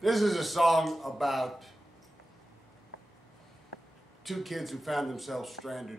This is a song about two kids who found themselves stranded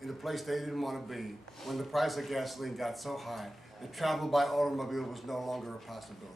in a place they didn't want to be when the price of gasoline got so high that travel by automobile was no longer a possibility.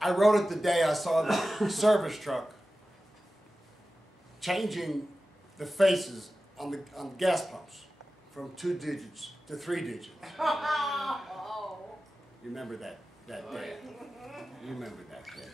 I wrote it the day I saw the service truck changing the faces on the, on the gas pumps from two digits to three digits. You remember that, that day? You remember that day.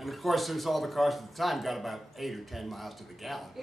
And of course, since all the cars at the time got about eight or ten miles to the gallon,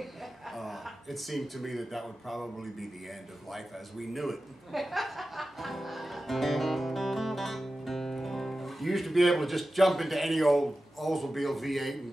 uh, it seemed to me that that would probably be the end of life as we knew it. You used to be able to just jump into any old Oldsmobile V8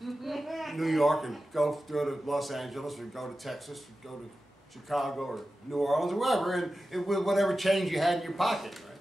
in New York and go, through to Los Angeles or go to Texas or go to Chicago or New Orleans or wherever, and it, with whatever change you had in your pocket, right?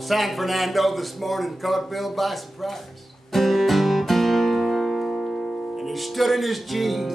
San Fernando this morning caught Bill by surprise. And he stood in his jeans,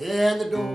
in the door.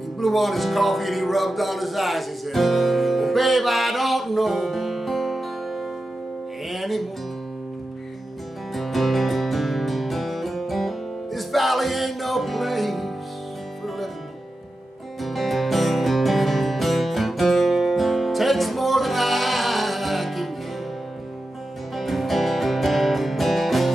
He blew on his coffee and he rubbed on his eyes. He said, well, babe, I don't know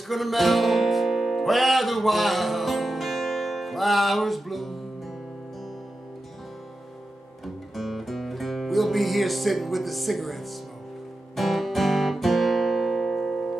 It's gonna melt where the wild flowers bloom. We'll be here sitting with the cigarette smoke.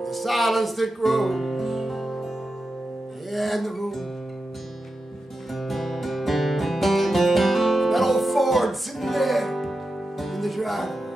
The silence that grows in the room. That old Ford sitting there in the driveway.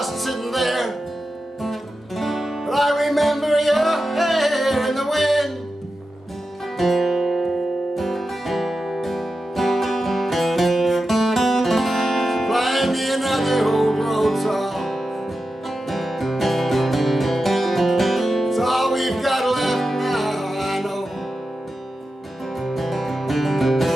Little sitting there.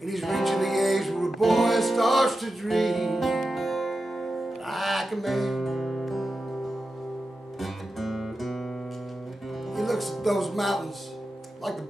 And he's reaching the age where a boy starts to dream like a man. He looks at those mountains like the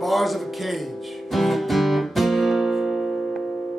bars of a cage.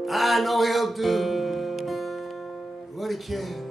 I know he'll do what he can.